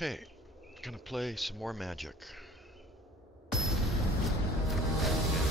Okay, gonna play some more Magic. And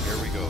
here we go.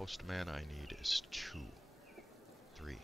Most mana I need is two. Three.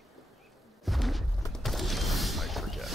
I forget.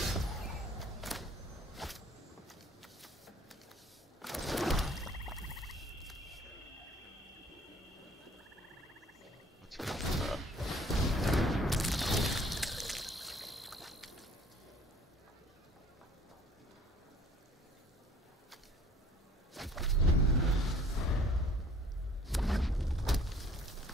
Let's hit that.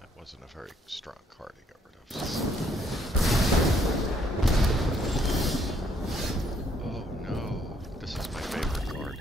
That wasn't a very strong card to get rid of. Oh no, this is my favorite card.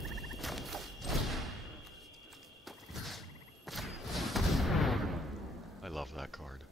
I love that card.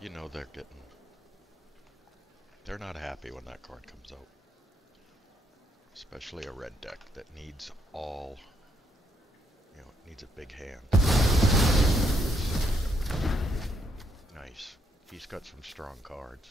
You know they're getting... They're not happy when that card comes out. Especially a red deck that needs all... You know, it needs a big hand. Nice. He's got some strong cards.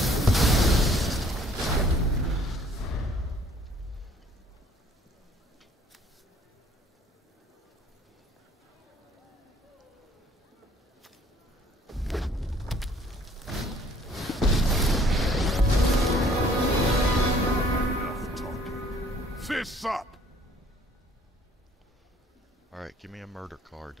Murder card.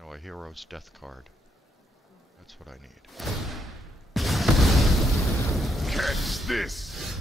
No, a hero's death card. That's what I need. Catch this!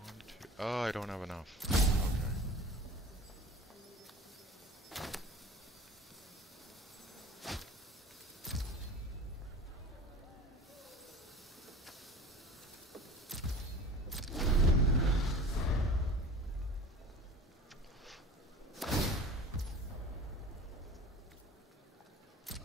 One, two. Oh, I don't have enough. Okay.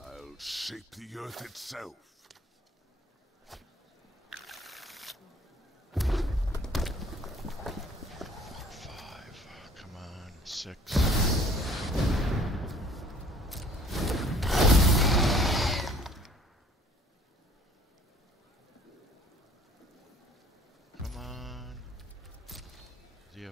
I'll shape the earth itself.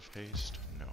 He haste? No.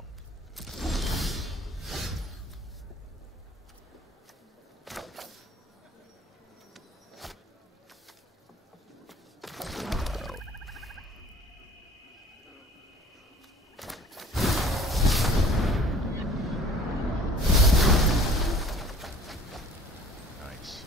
Nice.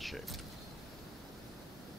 Good shape.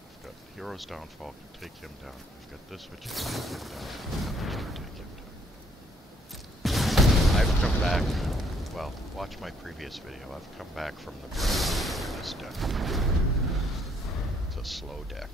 I've got Hero's Downfall, can take him down. I've got this which can take him down. Can take him down. I've come back, well, watch my previous video. I've come back from the brink this deck. It's a slow deck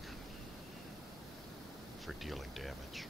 for dealing damage.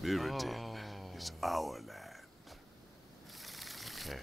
Mirrodin Oh. is our land. Okay.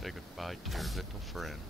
Say goodbye to your little friend.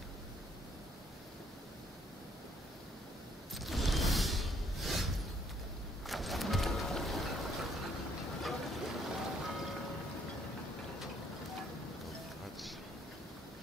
That's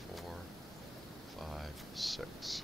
four, five, six.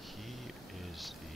He is the.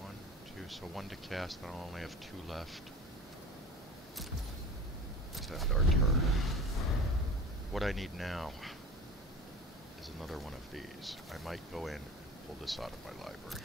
One, two, so one to cast, and I'll only have two left. End our turn. What I need now is another one of these. I might go in and pull this out of my library.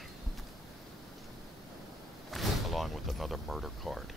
Along with another murder card.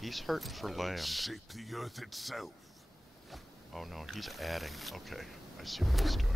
He's hurting for land. shape the earth itself. Oh no, he's adding. Okay, I see what he's doing.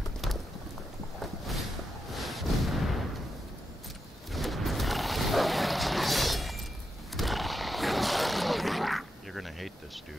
You're gonna hate this, dude.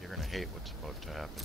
You're gonna hate what's about to happen.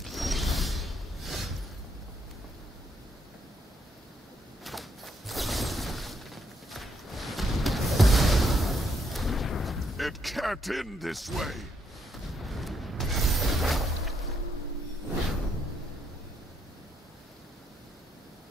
It end this way.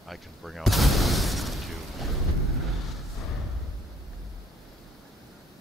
I can bring out two.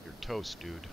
You're toast, dude.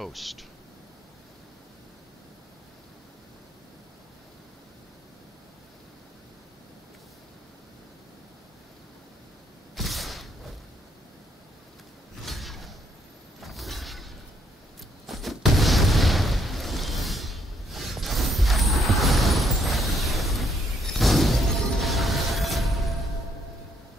Toast.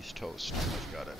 He's toast. I've got it.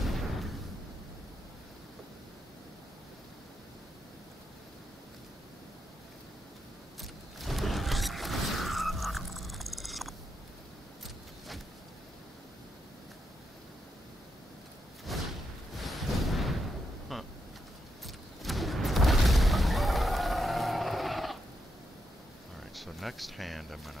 Next hand I'm gonna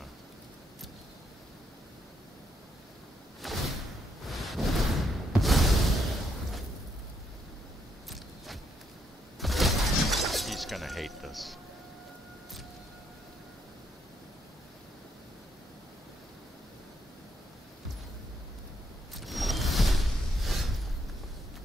He's gonna hate this.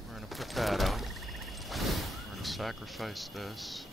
We're gonna put that out. We're gonna sacrifice this.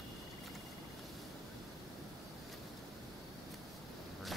Bring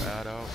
that out.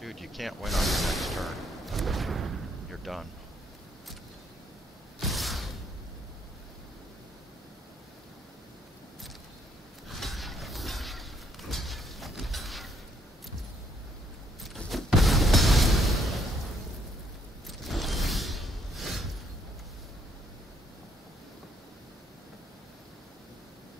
Dude, you can't win on your next turn. You're done.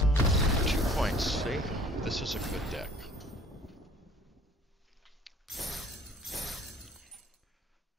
Uh, two points. See? This is a good deck.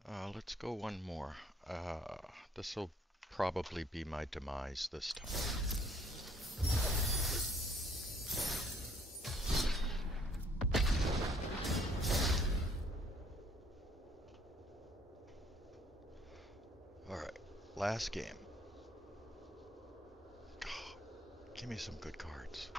Uh, let's go one more. Uh, this will probably be my demise this time. Last game. Give me some good cards.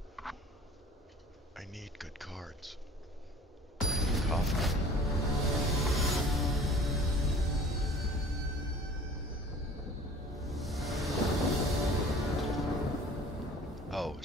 I need good cards. Coffee.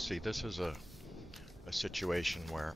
See, this is a a situation where,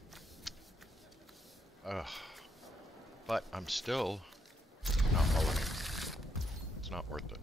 but I'm still not. It's not worth it.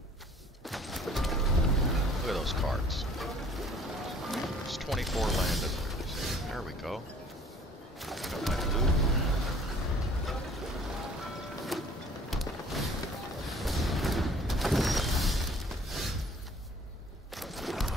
Look at those cards. It's 24 land in there. There we go. Got my blue.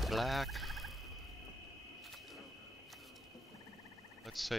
Black. Let's say hello. I'm a little nervous about this. He's gonna. He's gonna keep trying to pump those little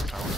and put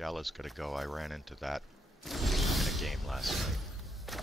Gala's gonna go. I ran into that in a game last night.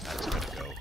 That's gonna go.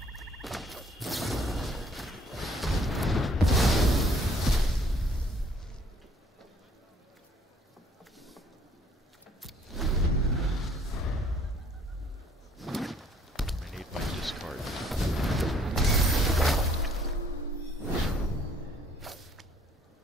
I need my discard.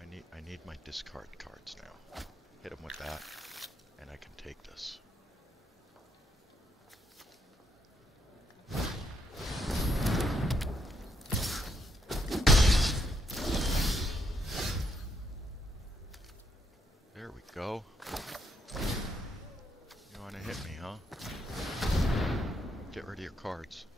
I need I need my discard cards now. Hit him with that, and I can take this.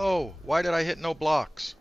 Oh, why did I hit no blocks?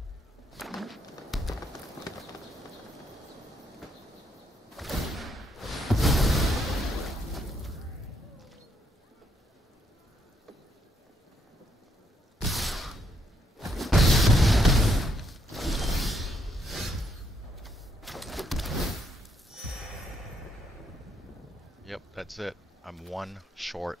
That's it. I'm one short.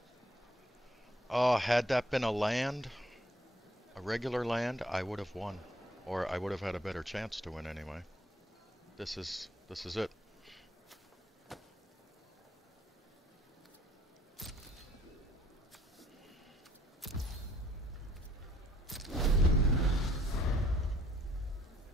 Oh, had that been a land, a regular land, I would have won. Or I would have had a better chance to win anyway. This is, this is it.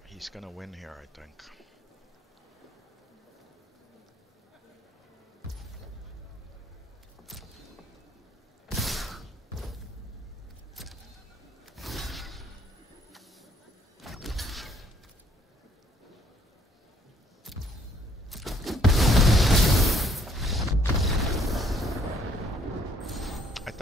He's gonna win here, I think.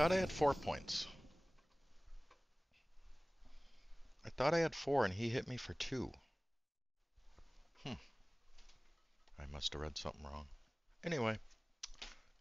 Thought I had four points. I thought I had four and he hit me for two. Hmm. I must have read something wrong. Anyway,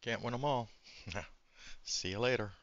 can't win them all. See you later.